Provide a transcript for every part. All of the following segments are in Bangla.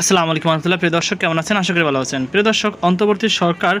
আসসালামু আলাইকুম রহমতুল্লাহ। প্রিয় দর্শক, কেমন আছেন? আশা করি ভালো আছেন। প্রিয় দর্শক, অন্তর্বর্তী সরকার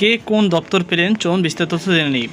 কে কোন দপ্তর পেলেন? চলুন বিস্তারিত জেনে নিই।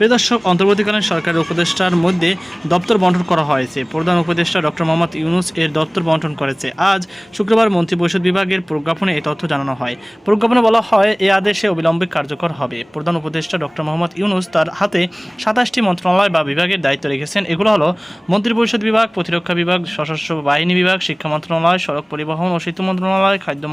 প্রিয় দর্শক, অন্তর্বর্তীকালীন সরকারের উপদেষ্টার মধ্যে দপ্তর বন্টন করা হয়েছে। প্রধান উপদেষ্টা ডক্টর মোহাম্মদ ইউনুস এর দপ্তর বন্টন করেছে। আজ শুক্রবার মন্ত্রিপরিষদ বিভাগের প্রজ্ঞাপনে এই তথ্য জানানো হয়। প্রজ্ঞাপনে বলা হয় এই আদেশে অবিলম্বে কার্যকর হবে। প্রধান উপদেষ্টা ডক্টর মোহাম্মদ ইউনুস তার হাতে সাতাশটি মন্ত্রণালয় বা বিভাগের দায়িত্ব রেখেছেন। এগুলো হলো, মন্ত্রিপরিষদ বিভাগ, প্রতিরক্ষা বিভাগ, সশস্ত্র বাহিনী বিভাগ, শিক্ষা মন্ত্রণালয়, সড়ক পরিবহন ও সেতু মন্ত্রণালয়, খাদ্য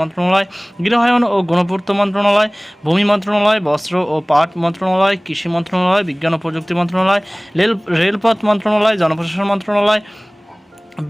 মন্ত্রণালয়, গৃহায়ন ও গণপূর্ত মন্ত্রণালয়, ভূমি মন্ত্রণালয়, বস্ত্র ও পাট মন্ত্রণালয়, কৃষি মন্ত্রণালয় বিজ্ঞান ও প্রযুক্তি মন্ত্রণালয়, রেল, রেলপথ মন্ত্রণালয়, জনপ্রশাসন মন্ত্রণালয়,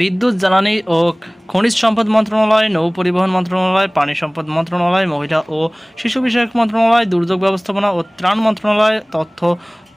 বিদ্যুৎ, জ্বালানি ও খনিজ সম্পদ মন্ত্রণালয়, নৌ পরিবহন মন্ত্রণালয়, পানি সম্পদ মন্ত্রণালয়, মহিলা ও শিশু বিষয়ক মন্ত্রণালয়, দুর্যোগ ব্যবস্থাপনা ও ত্রাণ মন্ত্রণালয়, তথ্য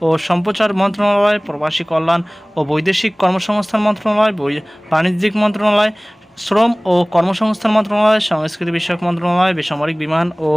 ও সম্প্রচার মন্ত্রণালয়, প্রবাসী কল্যাণ ও বৈদেশিক কর্মসংস্থান মন্ত্রণালয় বাণিজ্যিক মন্ত্রণালয় শ্রম ও কর্মসংস্থান মন্ত্রণালয়, সংস্কৃতি বিষয়ক মন্ত্রণালয়, বেসামরিক বিমান ও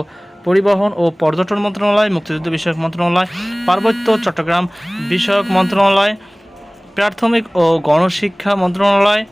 পরিবহন ও পর্যটন মন্ত্রণালয়, মুক্তিযুদ্ধ বিষয়ক মন্ত্রণালয়, পার্বত্য চট্টগ্রাম বিষয়ক মন্ত্রণালয়, প্রাথমিক ও গণশিক্ষা মন্ত্রণালয়।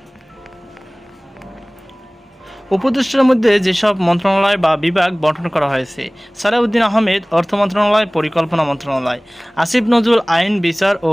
উপদেষ্টার মধ্যে যেসব মন্ত্রণালয় বা বিভাগ বন্টন করা হয়েছে, সালাউদ্দিন আহমেদ অর্থ মন্ত্রণালয়, পরিকল্পনা মন্ত্রণালয়, আসিফ নজরুল আইন, বিচার ও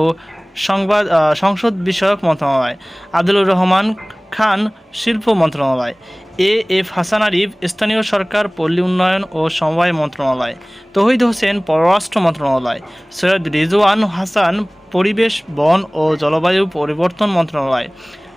সংবাদ সংসদ বিষয়ক মন্ত্রণালয়। আব্দুলুর রহমান খান শিল্প মন্ত্রণালয়। এ এফ হাসান আরিফ স্থানীয় সরকার, পল্লী উন্নয়ন ও সমবায় মন্ত্রণালয়। তহিদ হোসেন পররাষ্ট্র মন্ত্রণালয়। সৈয়দ রিজওয়ান হাসান পরিবেশ, বন ও জলবায়ু পরিবর্তন মন্ত্রণালয়।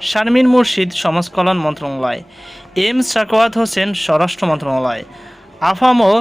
শারমিন মুর্শিদ সমাজকল্যাণ মন্ত্রণালয়। এম সাকওয়াত হোসেন স্বরাষ্ট্র মন্ত্রণালয়। আফামো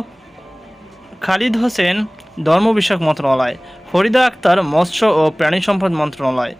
খালিদ হোসেন ধর্ম বিষয়ক মন্ত্রণালয় ফরিদা আক্তার মৎস্য ও প্রাণী সম্পদ মন্ত্রণালয়।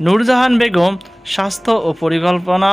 নূরজাহান বেগম স্বাস্থ্য ও পরিকল্পনা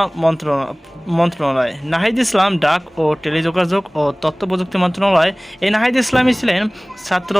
মন্ত্রণালয়। নাহিদ ইসলাম ডাক ও টেলিযোগাযোগ ও তথ্য প্রযুক্তি মন্ত্রণালয়। এই নাহিদ ইসলামই ছিলেন ছাত্র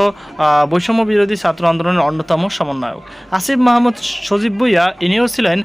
বৈষম্য বিরোধী ছাত্র আন্দোলনের অন্যতম সমন্বয়ক। আসিফ মাহমুদ সজীব ভুইয়া, ইনিও ছিলেন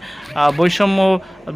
বৈষম্য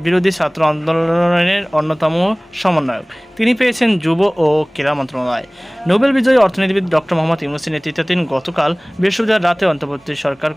বিরোধী ছাত্র আন্দোলনের অন্যতম সমন্বয়ক। তিনি পেয়েছেন যুব ও ক্রীড়া মন্ত্রণালয়। নোবেল বিজয়ী অর্থনীতিবিদ ডক্টর মোহাম্মদ ইউনুসের নেতৃত্বাধীন গতকাল বৃহস্পতিবার রাতে অন্তর্বর্তী সরকার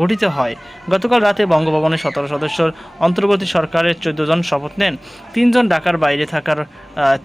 গঠিত হয়। গতকাল রাতে বঙ্গভবনে সতেরো সদস্যর অন্তর্বর্তী সরকারের চোদ্দ জন শপথ নেন। তিনজন ঢাকার বাইরে থাকার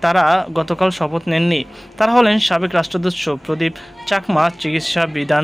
তারা গতকাল শপথ নেননি। তারা হলেন সাবেক রাষ্ট্রদূত প্রদীপ চাকমা, চিকিৎসা বিধান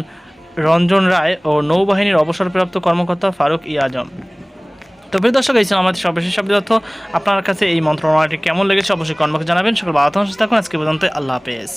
রঞ্জন রায় ও নৌবাহিনীর অবসরপ্রাপ্ত কর্মকর্তা ফারুক ই আজম। তো প্রিয় দর্শক, এই ছিল আমাদের সর্বশেষ শব্দ তথ্য। আপনার কাছে এই মন্ত্রণালয়টি কেমন লেগেছে অবশ্যই কর্মকে জানাবেন। সকল বাধা থাকুন আজকে পর্যন্ত আল্লাহ হাফেজ।